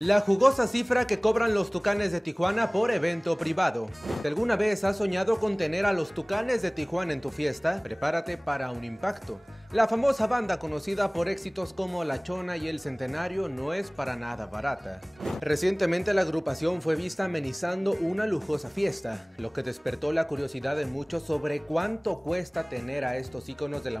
La jugosa cifra que cobran los Tucanes de Tijuana por evento privado. Si alguna vez has soñado con tener a los Tucanes de Tijuana en tu fiesta, prepárate para un impacto. La famosa banda conocida por éxitos como La Chona y El Centenario no es para nada barata. Recientemente la agrupación fue vista amenizando una lujosa fiesta, lo que despertó la curiosidad de muchos sobre cuánto cuesta tener a estos íconos de la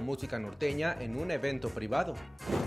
música norteña en un evento privado.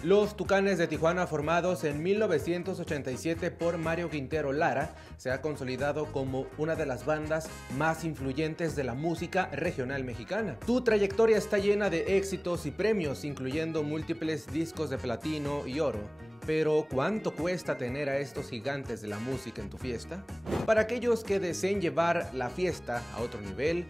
Los Tucanes de Tijuana formados en 1987 por Mario Quintero Lara se ha consolidado como una de las bandas más influyentes de la música regional mexicana. Su trayectoria está llena de éxitos y premios incluyendo múltiples discos de platino y oro. Pero ¿cuánto cuesta tener a estos gigantes de la música en tu fiesta? Para aquellos que deseen llevar la fiesta a otro nivel,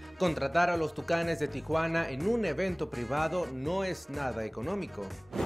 contratar a los Tucanes de Tijuana en un evento privado no es nada económico.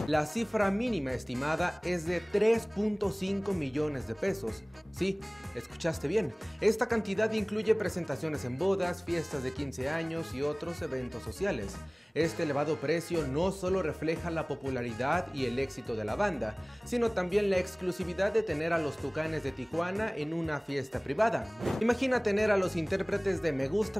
La cifra mínima estimada es de 3.5 millones de pesos. Sí, escuchaste bien. Esta cantidad incluye presentaciones en bodas, fiestas de 15 años y otros eventos sociales. Este elevado precio no solo refleja la popularidad y el éxito de la banda, sino también la exclusividad de tener a los Tucanes de Tijuana en una fiesta privada. Imagina tener a los intérpretes de Me Gusta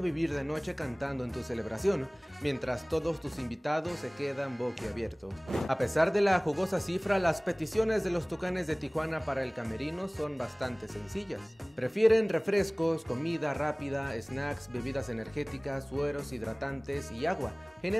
Vivir de Noche cantando en tu celebración, mientras todos tus invitados se quedan boquiabiertos. A pesar de la jugosa cifra, las peticiones de los Tucanes de Tijuana para el camerino son bastante sencillas. Prefieren refrescos, comida rápida, snacks, bebidas energéticas, sueros hidratantes y agua.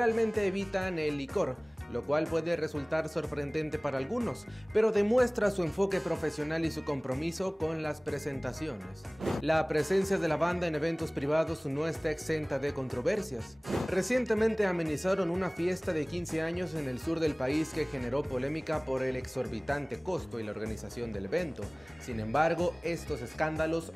Generalmente evitan el licor, lo cual puede resultar sorprendente para algunos, pero demuestra su enfoque profesional y su compromiso con las presentaciones. La presencia de la banda en eventos privados no está exenta de controversias. Recientemente amenizaron una fiesta de 15 años en el sur del país que generó polémica por el exorbitante costo y la organización del evento. Sin embargo, estos escándalos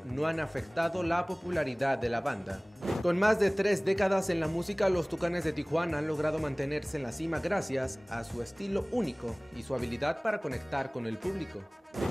no han afectado la popularidad de la banda. Con más de tres décadas en la música, los Tucanes de Tijuana han logrado mantenerse en la cima gracias a su estilo único y su habilidad para conectar con el público.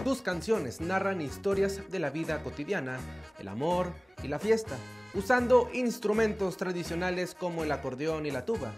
Sus canciones narran historias de la vida cotidiana, el amor y la fiesta, usando instrumentos tradicionales como el acordeón y la tuba.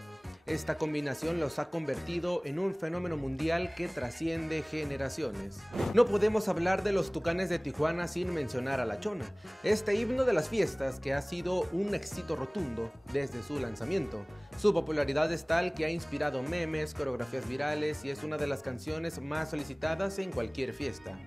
Esta combinación los ha convertido en un fenómeno mundial que trasciende generaciones. No podemos hablar de los Tucanes de Tijuana sin mencionar a La Chona, este himno de las fiestas que ha sido un éxito rotundo desde su lanzamiento. Su popularidad es tal que ha inspirado memes, coreografías virales y es una de las canciones más solicitadas en cualquier fiesta.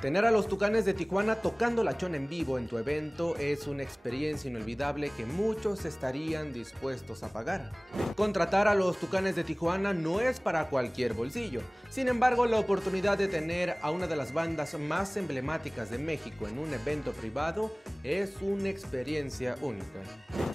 Tener a los Tucanes de Tijuana tocando la chona en vivo en tu evento es una experiencia inolvidable que muchos estarían dispuestos a pagar. Contratar a los Tucanes de Tijuana no es para cualquier bolsillo, sin embargo la oportunidad de tener a una de las bandas más emblemáticas de México en un evento privado es una experiencia única.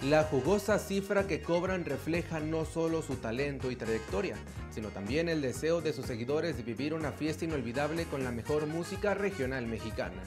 La jugosa cifra que cobran refleja no solo su talento y trayectoria, sino también el deseo de sus seguidores de vivir una fiesta inolvidable con la mejor música regional mexicana.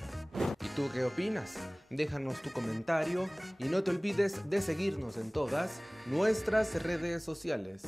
¿Y tú qué opinas? Déjanos tu comentario y no te olvides de seguirnos en todas nuestras redes sociales.